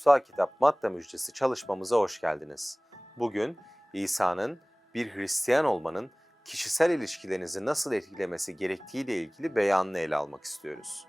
Kutsal Kitap Matta Müjdesi çalışmamıza hoş geldiniz. Bugün İsa'nın bir Hristiyan olmanın kişisel ilişkilerinizi nasıl etkilemesi gerektiğiyle ilgili beyanını ele almak istiyoruz.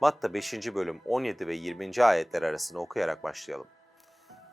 Matta 5. bölüm 17 ve 20. ayetler arasını okuyarak başlayalım.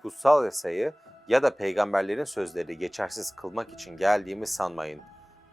Kutsal yasayı ya da peygamberlerin sözleri geçersiz kılmak için geldiğimi sanmayın.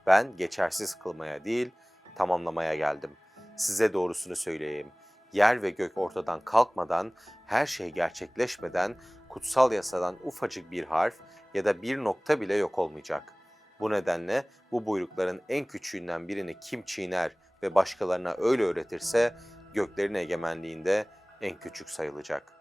Ben geçersiz kılmaya değil, tamamlamaya geldim. Size doğrusunu söyleyeyim. Yer ve gök ortadan kalkmadan, her şey gerçekleşmeden kutsal yasadan ufacık bir harf ya da bir nokta bile yok olmayacak. Bu nedenle bu buyrukların en küçüğünden birini kim çiğner ve başkalarına öyle öğretirse göklerin egemenliğinde en küçük sayılacak.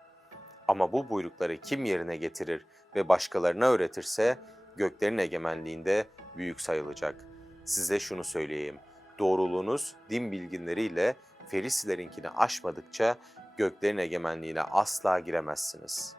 Ama bu buyrukları kim yerine getirir ve başkalarına öğretirse göklerin egemenliğinde büyük sayılacak. Size şunu söyleyeyim. Doğruluğunuz din bilginleriyle Ferisilerinkini aşmadıkça göklerin egemenliğine asla giremezsiniz.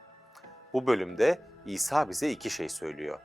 Bu bölümde İsa bize iki şey söylüyor.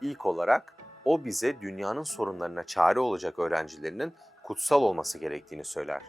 İlk olarak o bize dünyanın sorunlarına çare olacak öğrencilerinin kutsal olması gerektiğini söyler.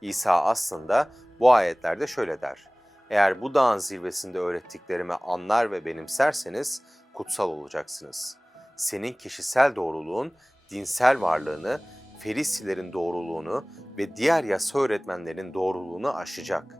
İsa aslında bu ayetlerde şöyle der. Eğer bu dağın zirvesinde öğrettiklerimi anlar ve benimserseniz kutsal olacaksınız. Senin kişisel doğruluğun dinsel varlığını, Ferisilerin doğruluğunu ve diğer yasa öğretmenlerin doğruluğunu aşacak.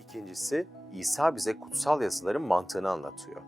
İkincisi, İsa bize kutsal yazıların mantığını anlatıyor.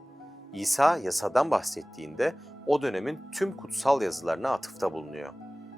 İsa yasadan bahsettiğinde o dönemin tüm kutsal yazılarına atıfta bulunuyor.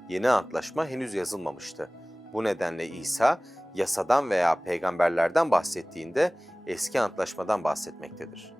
Yeni antlaşma henüz yazılmamıştı. Bu nedenle İsa yasadan veya peygamberlerden bahsettiğinde eski antlaşmadan bahsetmektedir.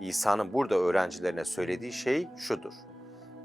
İsa'nın burada öğrencilerine söylediği şey şudur.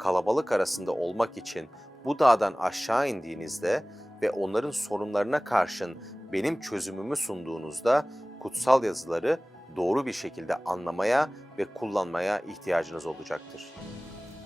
Kalabalık arasında olmak için bu dağdan aşağı indiğinizde ve onların sorunlarına karşın benim çözümümü sunduğunuzda kutsal yazıları doğru bir şekilde anlamaya ve kullanmaya ihtiyacınız olacaktır.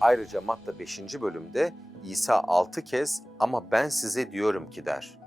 Ayrıca Matta 5. bölümde İsa 6 kez ama ben size diyorum ki der.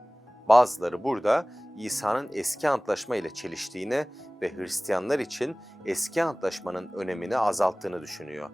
Bazıları burada İsa'nın eski antlaşma ile çeliştiğini ve Hristiyanlar için eski antlaşmanın önemini azalttığını düşünüyor.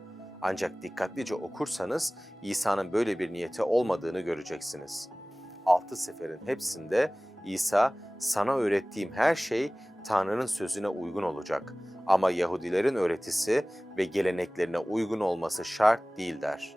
Ancak dikkatlice okursanız İsa'nın böyle bir niyeti olmadığını göreceksiniz. Altı seferin hepsinde İsa sana öğrettiğim her şey Tanrı'nın sözüne uygun olacak ama Yahudilerin öğretisi ve geleneklerine uygun olması şart değil der.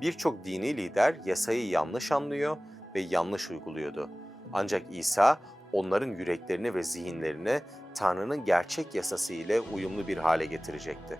Birçok dini lider yasayı yanlış anlıyor ve yanlış uyguluyordu. Ancak İsa onların yüreklerini ve zihinlerini Tanrı'nın gerçek yasası ile uyumlu bir hale getirecekti.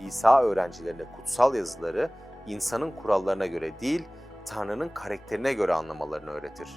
İsa öğrencilerine kutsal yazıları insanın kurallarına göre değil, Tanrı'nın karakterine göre anlamalarını öğretir.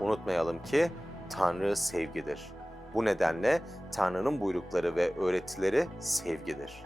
Unutmayalım ki Tanrı sevgidir. Bu nedenle Tanrı'nın buyrukları ve öğretileri sevgidir.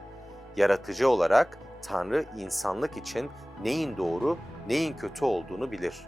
Yaratıcı olarak Tanrı insanlık için neyin doğru, neyin kötü olduğunu bilir.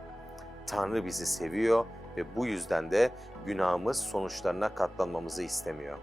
Tanrı bizi seviyor ve bu yüzden de günahımız sonuçlarına katlanmamızı istemiyor.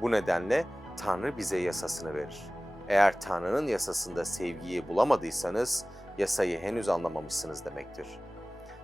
Bu nedenle Tanrı bize yasasını verir. Eğer Tanrı'nın yasasında sevgiyi bulamadıysanız yasayı henüz anlamamışsınız demektir.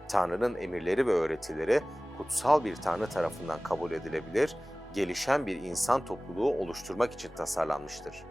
Tanrı'nın emirleri ve öğretileri kutsal bir Tanrı tarafından kabul edilebilir, gelişen bir insan topluluğu oluşturmak için tasarlanmıştır.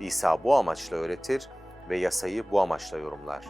İsa bu amaçla öğretir ve yasayı bu amaçla yorumlar.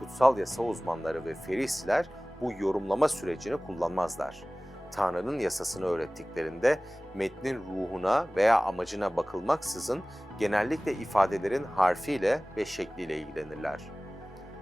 Kutsal yasa uzmanları ve ferisiler bu yorumlama sürecini kullanmazlar. Tanrı'nın yasasını öğrettiklerinde metnin ruhuna veya amacına bakılmaksızın genellikle ifadelerin harfiyle ve şekliyle ilgilenirler.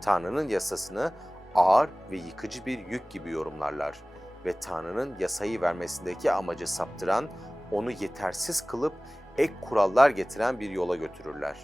Tanrı'nın yasasını ağır ve yıkıcı bir yük gibi yorumlarlar ve Tanrı'nın yasayı vermesindeki amacı saptıran, onu yetersiz kılıp ek kurallar getiren bir yola götürürler.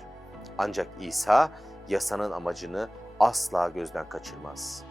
Ancak İsa yasanın amacını asla gözden kaçırmaz.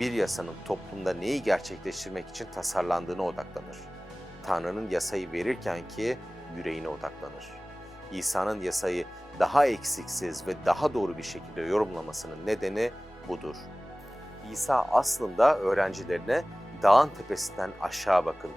Bir yasanın toplumda neyi gerçekleştirmek için tasarlandığına odaklanır. Tanrı'nın yasayı verirken ki yüreğine odaklanır. İsa'nın yasayı daha eksiksiz ve daha doğru bir şekilde yorumlamasının nedeni budur. İsa aslında öğrencilerine dağın tepesinden aşağı bakın.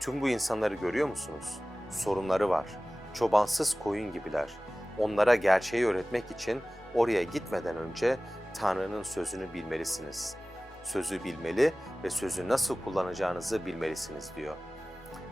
Tüm bu insanları görüyor musunuz? Sorunları var. Çobansız koyun gibiler. Onlara gerçeği öğretmek için oraya gitmeden önce Tanrı'nın sözünü bilmelisiniz. Sözü bilmeli ve sözü nasıl kullanacağınızı bilmelisiniz diyor.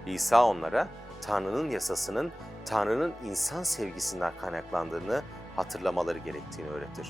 İsa onlara Tanrı'nın yasasının Tanrı'nın insan sevgisinden kaynaklandığını hatırlamaları gerektiğini öğretir.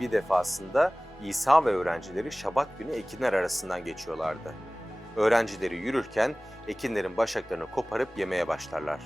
Bir defasında İsa ve öğrencileri Şabat günü ekinler arasından geçiyorlardı. öğrencileri yürürken ekinlerin başaklarını koparıp yemeye başlarlar.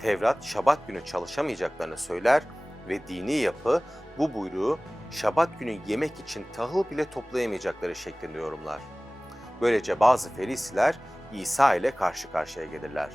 Tevrat şabat günü çalışamayacaklarını söyler ve dini yapı bu buyruğu şabat günü yemek için tahıl bile toplayamayacakları şeklinde yorumlar. Böylece bazı ferisiler İsa ile karşı karşıya gelirler.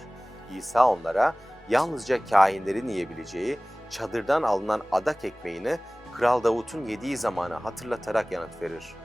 İsa onlara yalnızca kahinlerin yiyebileceği çadırdan alınan adak ekmeğini Kral Davut'un yediği zamanı hatırlatarak yanıt verir.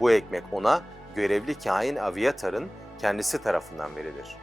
Bu ekmek ona görevli kahin Aviatar'ın kendisi tarafından verilir.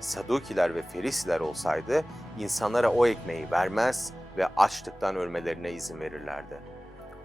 Sadukiler ve Ferisiler olsaydı insanlara o ekmeği vermez ve açlıktan ölmelerine izin verirlerdi.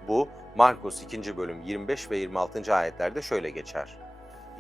Bu Markus 2. bölüm 25 ve 26. ayetlerde şöyle geçer.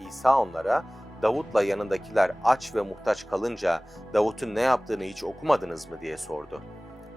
İsa onlara Davut'la yanındakiler aç ve muhtaç kalınca Davut'un ne yaptığını hiç okumadınız mı diye sordu.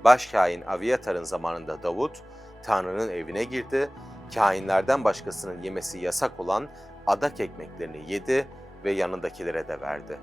Başkain Aviatar'ın zamanında Davut, Tanrı'nın evine girdi, kainlerden başkasının yemesi yasak olan adak ekmeklerini yedi ve yanındakilere de verdi.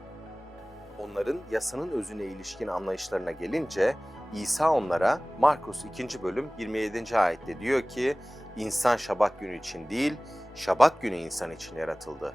Onların yasanın özüne ilişkin anlayışlarına gelince İsa onlara Markus 2. bölüm 27. ayette diyor ki insan şabat günü için değil, şabat günü insan için yaratıldı.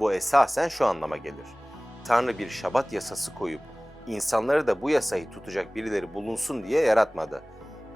Bu esasen şu anlama gelir. Tanrı bir şabat yasası koyup insanları da bu yasayı tutacak birileri bulunsun diye yaratmadı.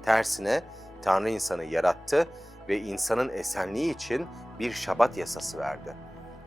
Tersine Tanrı insanı yarattı ve insanın esenliği için bir şabat yasası verdi.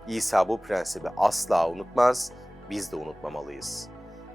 İsa bu prensibi asla unutmaz, biz de unutmamalıyız.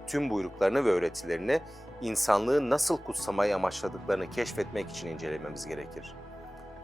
Tüm buyruklarını ve öğretilerini insanlığı nasıl kutsamayı amaçladıklarını keşfetmek için incelememiz gerekir.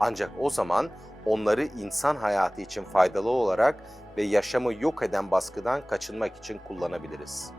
Ancak o zaman onları insan hayatı için faydalı olarak ve yaşamı yok eden baskıdan kaçınmak için kullanabiliriz.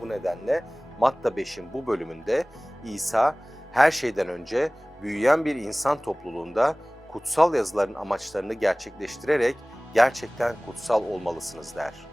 Bu nedenle Matta 5'in bu bölümünde İsa her şeyden önce büyüyen bir insan topluluğunda kutsal yazıların amaçlarını gerçekleştirerek gerçekten kutsal olmalısınız der.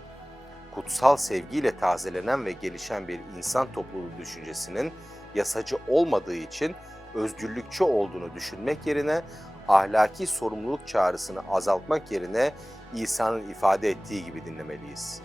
Kutsal sevgiyle tazelenen ve gelişen bir insan topluluğu düşüncesinin yasacı olmadığı için özgürlükçü olduğunu düşünmek yerine ahlaki sorumluluk çağrısını azaltmak yerine İsa'nın ifade ettiği gibi dinlemeliyiz.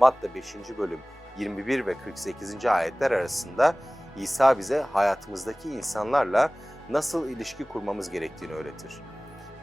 Matta 5. bölüm 21 ve 48. ayetler arasında İsa bize hayatımızdaki insanlarla nasıl ilişki kurmamız gerektiğini öğretir.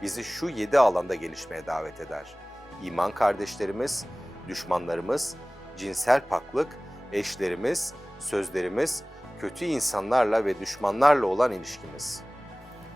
Bizi şu yedi alanda gelişmeye davet eder. İman kardeşlerimiz, düşmanlarımız, cinsel paklık, eşlerimiz, sözlerimiz, kötü insanlarla ve düşmanlarla olan ilişkimiz.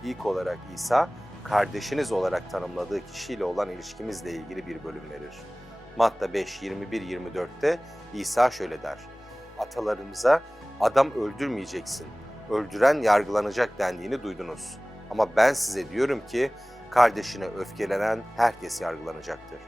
İlk olarak İsa, kardeşiniz olarak tanımladığı kişiyle olan ilişkimizle ilgili bir bölüm verir. Matta 5, 21-24'te İsa şöyle der. Atalarımıza adam öldürmeyeceksin, öldüren yargılanacak dendiğini duydunuz. Ama ben size diyorum ki kardeşine öfkelenen herkes yargılanacaktır.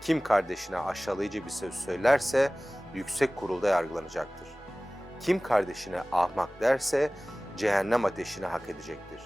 Kim kardeşine aşağılayıcı bir söz söylerse yüksek kurulda yargılanacaktır. Kim kardeşine ahmak derse cehennem ateşini hak edecektir.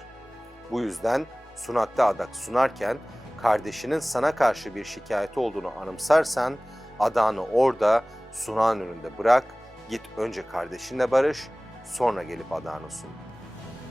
Bu yüzden sunakta adak sunarken kardeşinin sana karşı bir şikayeti olduğunu anımsarsan adağını orada sunağın önünde bırak, git önce kardeşinle barış, sonra gelip adağını sun.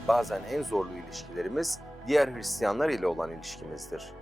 Bazen en zorlu ilişkilerimiz diğer Hristiyanlar ile olan ilişkimizdir.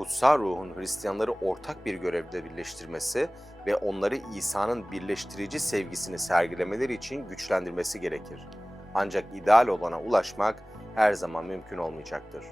Kutsal ruhun Hristiyanları ortak bir görevde birleştirmesi ve onları İsa'nın birleştirici sevgisini sergilemeleri için güçlendirmesi gerekir. Ancak ideal olana ulaşmak her zaman mümkün olmayacaktır.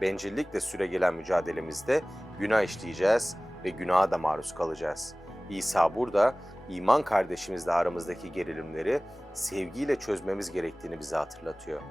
Bencillikle süregelen mücadelemizde günah işleyeceğiz ve günaha da maruz kalacağız. İsa burada iman kardeşimizle aramızdaki gerilimleri sevgiyle çözmemiz gerektiğini bize hatırlatıyor.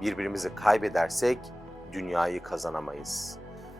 Birbirimizi kaybedersek dünyayı kazanamayız.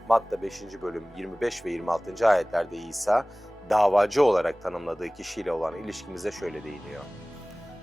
Matta 5. bölüm 25 ve 26. ayetlerde İsa davacı olarak tanımladığı kişiyle olan ilişkimize şöyle değiniyor.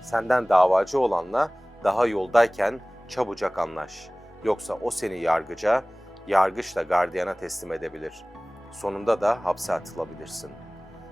Senden davacı olanla daha yoldayken çabucak anlaş. Yoksa o seni yargıca, yargıçla gardiyana teslim edebilir. Sonunda da hapse atılabilirsin.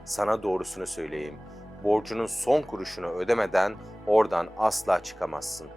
Sana doğrusunu söyleyeyim. Borcunun son kuruşunu ödemeden oradan asla çıkamazsın.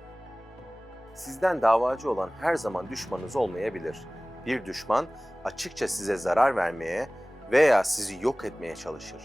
Sizden davacı olan her zaman düşmanınız olmayabilir. Bir düşman açıkça size zarar vermeye veya sizi yok etmeye çalışır.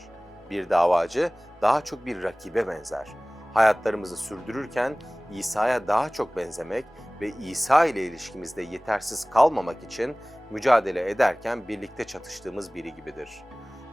Bir davacı daha çok bir rakibe benzer. Hayatlarımızı sürdürürken İsa'ya daha çok benzemek ve İsa ile ilişkimizde yetersiz kalmamak için mücadele ederken birlikte çatıştığımız biri gibidir.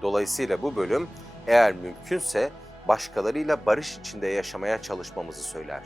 Dolayısıyla bu bölüm eğer mümkünse başkalarıyla barış içinde yaşamaya çalışmamızı söyler.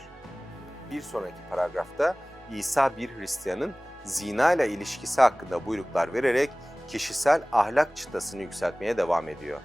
Bir sonraki paragrafta İsa bir Hristiyanın zina ile ilişkisi hakkında buyruklar vererek kişisel ahlak çıtasını yükseltmeye devam ediyor.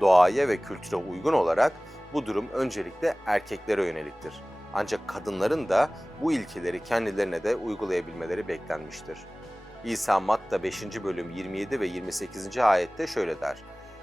Doğaya ve kültüre uygun olarak bu durum öncelikle erkeklere yöneliktir. Ancak kadınların da bu ilkeleri kendilerine de uygulayabilmeleri beklenmiştir. İsa Matta 5. bölüm 27 ve 28. ayette şöyle der.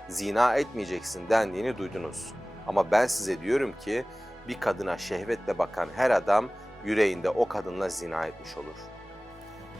Zina etmeyeceksin dendiğini duydunuz. Ama ben size diyorum ki bir kadına şehvetle bakan her adam yüreğinde o kadınla zina etmiş olur.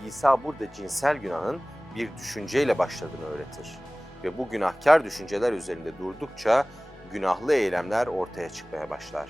İsa burada cinsel günahın bir düşünceyle başladığını öğretir. Ve bu günahkar düşünceler üzerinde durdukça günahlı eylemler ortaya çıkmaya başlar.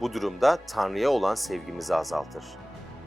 Bu durumda Tanrı'ya olan sevgimizi azaltır.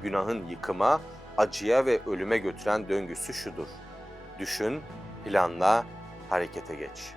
Günahın yıkıma, acıya ve ölüme götüren döngüsü şudur. Düşün, planla, harekete geç.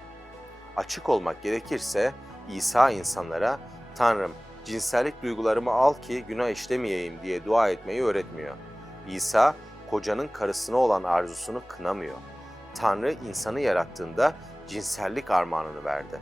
Açık olmak gerekirse İsa insanlara Tanrım cinsellik duygularımı al ki günah işlemeyeyim diye dua etmeyi öğretmiyor. İsa kocanın karısına olan arzusunu kınamıyor. Tanrı insanı yarattığında cinsellik armağanını verdi.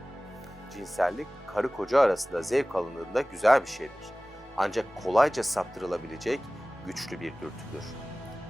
Cinsellik karı koca arasında zevk alındığında güzel bir şeydir. Ancak kolayca saptırılabilecek güçlü bir dürtüdür.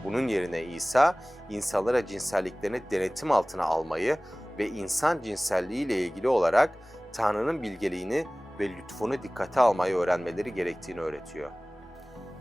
Bunun yerine İsa insanlara cinselliklerini denetim altına almayı ve insan cinselliği ile ilgili olarak Tanrı'nın bilgeliğini ve lütfunu dikkate almayı öğrenmeleri gerektiğini öğretiyor.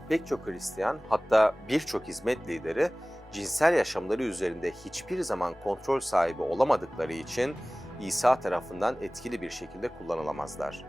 Pek çok Hristiyan hatta birçok hizmet lideri cinsel yaşamları üzerinde hiçbir zaman kontrol sahibi olamadıkları için İsa tarafından etkili bir şekilde kullanılamazlar.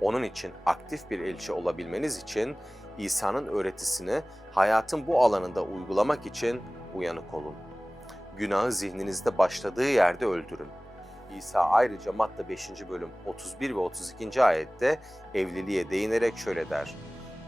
Onun için aktif bir elçi olabilmeniz için İsa'nın öğretisini hayatın bu alanında uygulamak için uyanık olun. Günahı zihninizde başladığı yerde öldürün. İsa ayrıca Matta 5. bölüm 31 ve 32. ayette evliliğe değinerek şöyle der.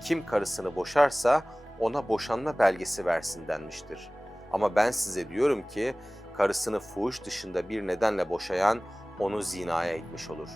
Kim karısını boşarsa ona boşanma belgesi versin denmiştir. Ama ben size diyorum ki karısını fuhuş dışında bir nedenle boşayan onu zinaya etmiş olur.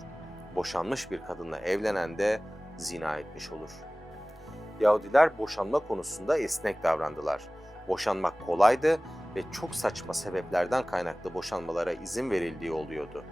Boşanmış bir kadınla evlenen de zina etmiş olur. Yahudiler boşanma konusunda esnek davrandılar. Boşanmak kolaydı ve çok saçma sebeplerden kaynaklı boşanmalara izin verildiği oluyordu.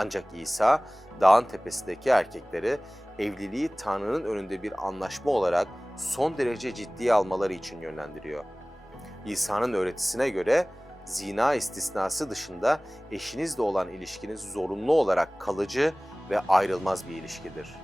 Ancak İsa dağın tepesindeki erkekleri evliliği Tanrı'nın önünde bir anlaşma olarak son derece ciddiye almaları için yönlendiriyor. İsa'nın öğretisine göre zina istisnası dışında eşinizle olan ilişkiniz zorunlu olarak kalıcı ve ayrılmaz bir ilişkidir.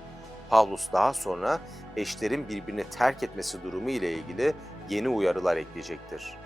Pavlus daha sonra eşlerin birbirini terk etmesi durumu ile ilgili yeni uyarılar ekleyecektir.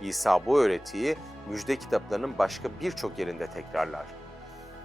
İsa bu öğretiyi müjde kitaplarının başka birçok yerinde tekrarlar.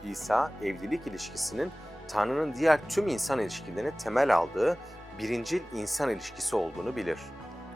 İsa evlilik ilişkisinin Tanrı'nın diğer tüm insan ilişkilerini temel aldığı birincil insan ilişkisi olduğunu bilir.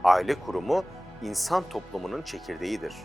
Aile kurumu insan toplumunun çekirdeğidir.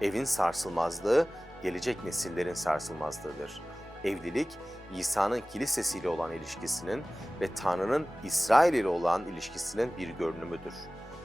Evin sarsılmazlığı gelecek nesillerin sarsılmazlığıdır. Evlilik, İsa'nın kilisesiyle olan ilişkisinin ve Tanrı'nın İsrail ile olan ilişkisinin bir görünümüdür.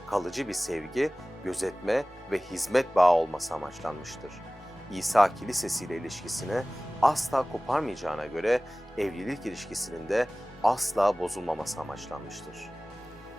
Kalıcı bir sevgi, gözetme ve hizmet bağı olması amaçlanmıştır. İsa kilisesiyle ilişkisini asla koparmayacağına göre evlilik ilişkisinin de asla bozulmaması amaçlanmıştır.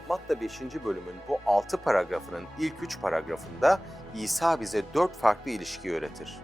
Matta 5. bölümün bu 6 paragrafının ilk 3 paragrafında İsa bize 4 farklı ilişki öğretir.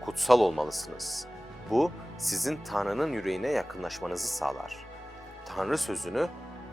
Kutsal olmalısınız. Bu sizin Tanrı'nın yüreğine yakınlaşmanızı sağlar. Tanrı sözünü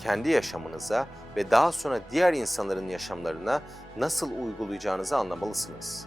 kendi yaşamınıza ve daha sonra diğer insanların yaşamlarına nasıl uygulayacağınızı anlamalısınız.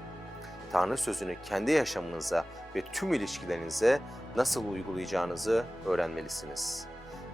Tanrı sözünü kendi yaşamınıza ve tüm ilişkilerinize nasıl uygulayacağınızı öğrenmelisiniz.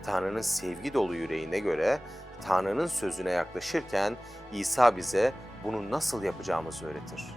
Tanrı'nın sevgi dolu yüreğine göre Tanrı'nın sözüne yaklaşırken İsa bize bunu nasıl yapacağımızı öğretir.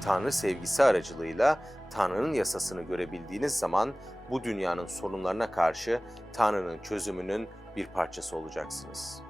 Tanrı sevgisi aracılığıyla Tanrı'nın yasasını görebildiğiniz zaman bu dünyanın sorunlarına karşı Tanrı'nın çözümünün bir parçası olacaksınız.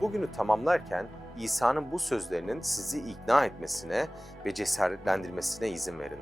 Bugünü tamamlarken İsa'nın bu sözlerinin sizi ikna etmesine ve cesaretlendirmesine izin verin.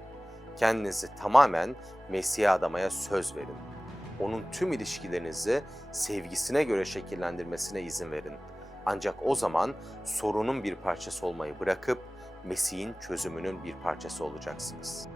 Kendinizi tamamen Mesih'e adamaya söz verin. Onun tüm ilişkilerinizi sevgisine göre şekillendirmesine izin verin. Ancak o zaman sorunun bir parçası olmayı bırakıp Mesih'in çözümünün bir parçası olacaksınız.